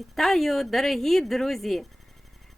Вітаю, дорогі друзі!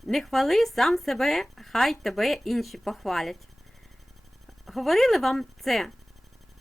Не хвали сам себе, хай тебе інші похвалять. Говорили вам це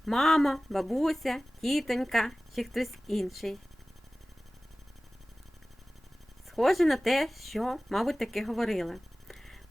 мама, бабуся, тітонька чи хтось інший. Схоже на те, що, мабуть, таки говорили.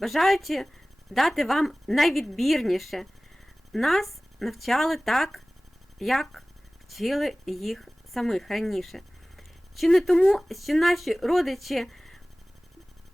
Бажаючи дати вам найвідбірніше, нас навчали так, як вчили їх самих раніше. Чи не тому, що наші родичі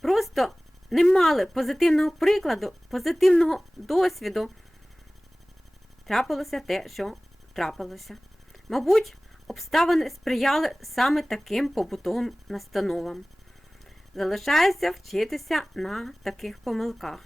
просто не мали позитивного прикладу, позитивного досвіду, трапилося те, що трапилося. Мабуть, обставини сприяли саме таким побутовим настановам. Залишається вчитися на таких помилках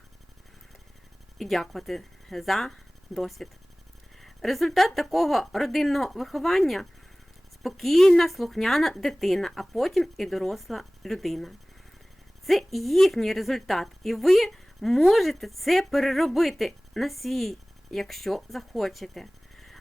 і дякувати за досвід. Результат такого родинного виховання спокійна, слухняна дитина, а потім і доросла людина. Це їхній результат, і ви можете це переробити на свій, якщо захочете.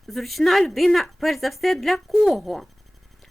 Зручна людина, перш за все, для кого?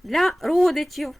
Для родичів,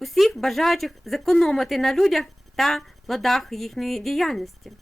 усіх бажаючих зекономити на людях та плодах їхньої діяльності.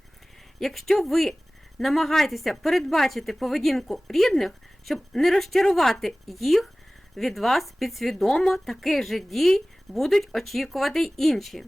Якщо ви намагаєтеся передбачити поведінку рідних, щоб не розчарувати їх, від вас підсвідомо таких же дій будуть очікувати й інші.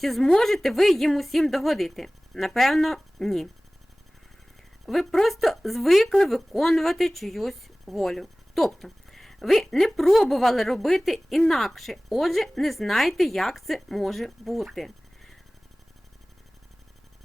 Чи зможете ви їм усім догодити? Напевно, ні. Ви просто звикли виконувати чиюсь волю. Тобто, ви не пробували робити інакше, отже, не знаєте, як це може бути.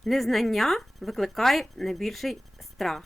Незнання викликає найбільший страх.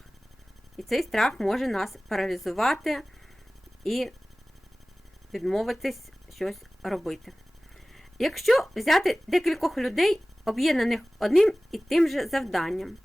І цей страх може нас паралізувати і відмовитись щось робити. Якщо взяти декількох людей, об'єднаних одним і тим же завданням,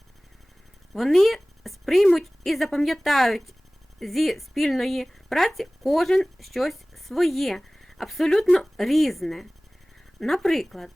вони сприймуть і запам'ятають зі спільної праці кожен щось своє, абсолютно різне. Наприклад,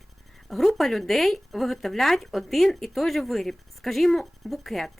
група людей виготовляють один і той же виріб, скажімо, букет.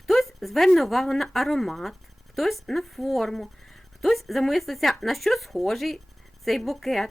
Хтось зверне увагу на аромат, хтось на форму, хтось замислиться, на що схожий цей букет,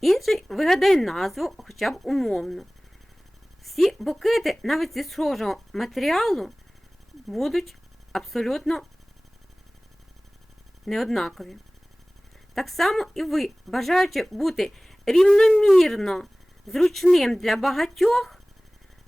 інший вигадає назву хоча б умовно. Всі букети, навіть зі схожого матеріалу, будуть абсолютно неоднакові. Так само і ви, бажаючи бути рівномірно зручним для багатьох,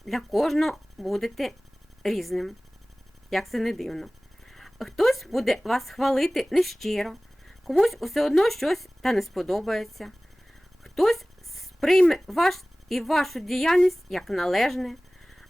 для кожного будете різним. Як це не дивно. Хтось буде вас хвалити нещиро, комусь усе одно щось та не сподобається. Хтось сприйме ваш і вашу діяльність як належне,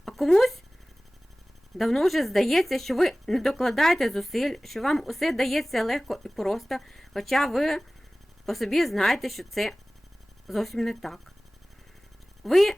а комусь давно вже здається, що ви не докладаєте зусиль, що вам усе дається легко і просто, хоча ви по собі знаєте, що це зовсім не так. Ви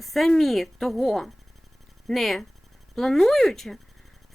самі того не плануючи,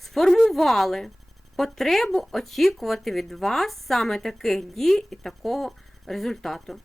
сформували потребу очікувати від вас саме таких дій і такого результату.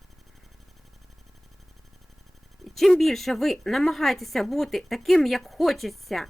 Чим більше ви намагаєтеся бути таким, як хочеться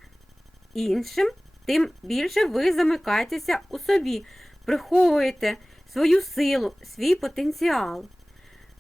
іншим, тим більше ви замикаєтеся у собі, приховуєте свою силу, свій потенціал.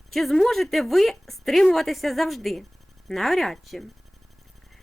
Чи зможете ви стримуватися завжди? Навряд чи.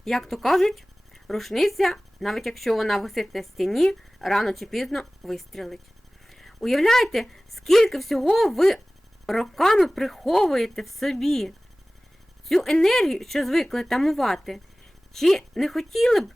Як то кажуть, рушниця, навіть якщо вона висить на стіні, рано чи пізно вистрілить. Уявляєте, скільки всього ви роками приховуєте в собі цю енергію, що звикли тамувати, чи не хотіли б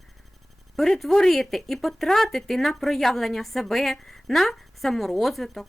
перетворити і потратити на проявлення себе, на саморозвиток?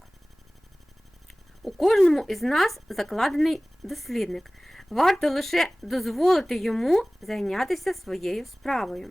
У кожному із нас закладений дослідник. Варто лише дозволити йому зайнятися своєю справою.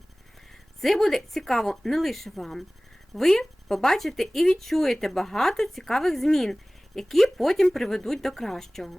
Це буде цікаво не лише вам. Ви побачите і відчуєте багато цікавих змін, які потім приведуть до кращого.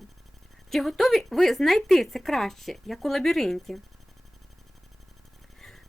Чи готові ви знайти це краще, як у лабіринті?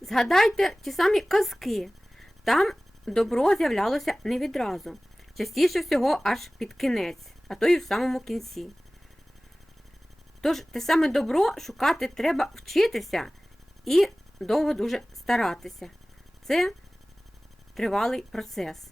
Згадайте ті самі казки. Там добро з'являлося не відразу, частіше всього аж під кінець, а то і в самому кінці. Тож те саме добро шукати треба вчитися і довго дуже старатися. Це тривалий процес.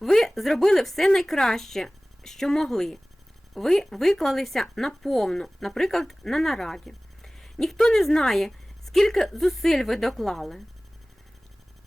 Ви зробили все найкраще, що могли. ви виклалися наповну, наприклад, на нараді. Ніхто не знає, скільки зусиль ви доклали.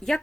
Як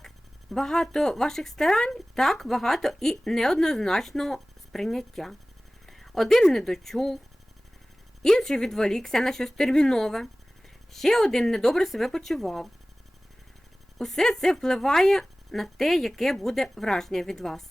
багато ваших старань, так багато і неоднозначного сприйняття. Один не дочув, інший відволікся на щось термінове, ще один недобре себе почував. Усе це впливає на те, яке буде враження від вас.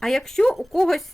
А якщо у когось,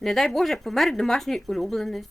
не дай Боже, помер домашній улюбленець,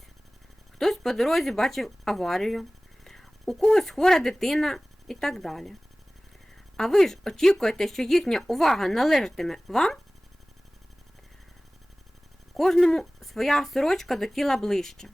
хтось по дорозі бачив аварію, у когось хвора дитина і так далі. А ви ж очікуєте, що їхня увага належатиме вам? Кожному своя сорочка до тіла ближче.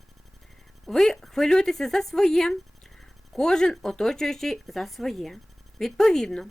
Ви хвилюєтеся за своє, кожен оточуючий за своє. Відповідно,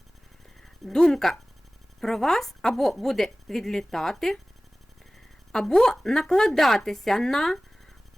думка про вас або буде відлітати, або накладатися на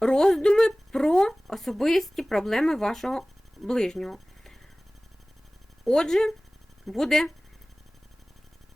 роздуми про особисті проблеми вашого ближнього. Отже, буде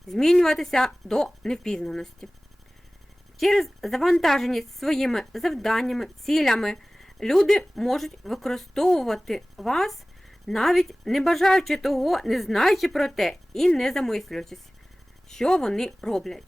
змінюватися до невпізнаності. Через завантаженість своїми завданнями, цілями люди можуть використовувати вас, навіть не бажаючи того, не знаючи про те і не замислюючись, що вони роблять.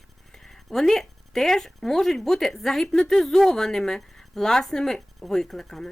Вони теж можуть бути загіпнотизованими власними викликами.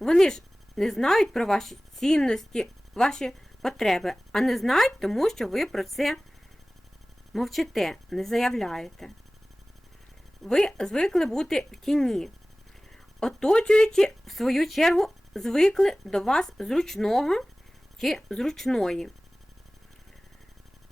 Вони ж не знають про ваші цінності, ваші потреби, а не знають, тому що ви про це мовчите, не заявляєте. Ви звикли бути в тіні. Оточуючи, в свою чергу, звикли до вас зручного чи зручної.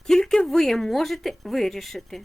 Тільки ви можете вирішити,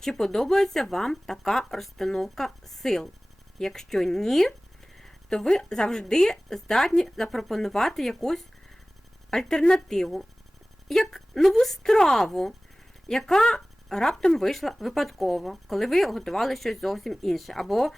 чи подобається вам така розстановка сил. Якщо ні, то ви завжди здатні запропонувати якусь альтернативу, як нову страву, яка раптом вийшла випадково, коли ви готували щось зовсім інше, або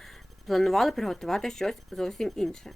планували приготувати щось зовсім інше.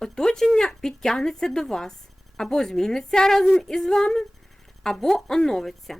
Оточення підтягнеться до вас, або зміниться разом із вами, або оновиться.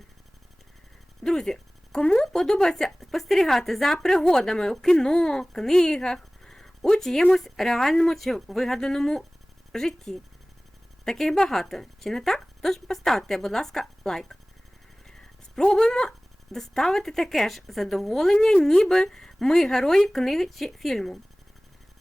Друзі, кому подобається спостерігати за пригодами у кіно, книгах, у чиємусь реальному чи вигаданому житті? Таких багато, чи не так? Тож поставте, будь ласка, лайк. Спробуємо доставити таке ж задоволення, ніби ми герої книги чи фільму.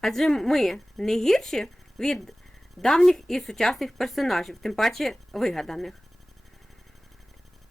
Адже ми не гірші від давніх і сучасних персонажів, тим паче вигаданих.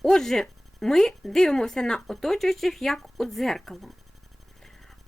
Отже, ми дивимося на оточуючих як у дзеркало.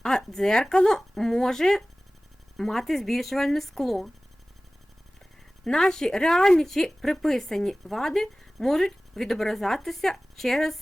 А дзеркало може мати збільшувальне скло. Наші реальні чи приписані вади можуть відобразатися через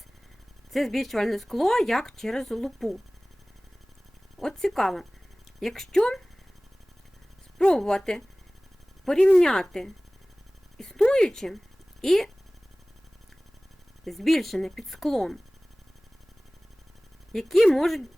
це збільшувальне скло, як через лупу. От цікаво, якщо спробувати порівняти існуюче і збільшене під склом, які можуть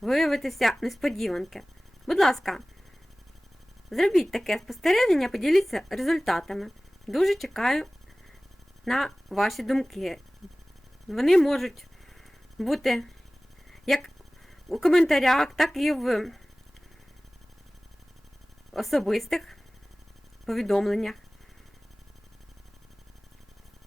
виявитися несподіванки. Будь ласка, зробіть таке спостереження, поділіться результатами. Дуже чекаю на ваші думки. Вони можуть бути як у коментарях, так і в особистих повідомленнях.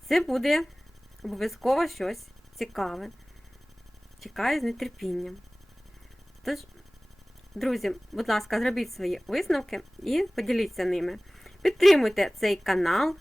Це буде обов'язково щось цікаве. Чекаю з нетерпінням. Тож, друзі, будь ласка, зробіть свої висновки і поділіться ними. Підтримуйте цей канал,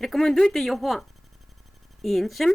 рекомендуйте його іншим.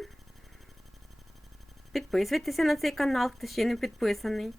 Підписуйтеся на цей канал, хто ще не підписаний.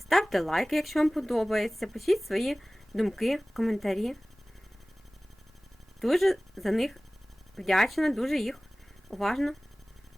Ставте лайки, якщо вам подобається. Пишіть свої думки, коментарі. Дуже за них вдячна, дуже їх уважно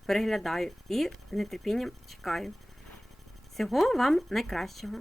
переглядаю і з нетерпінням чекаю. Всього вам найкращого!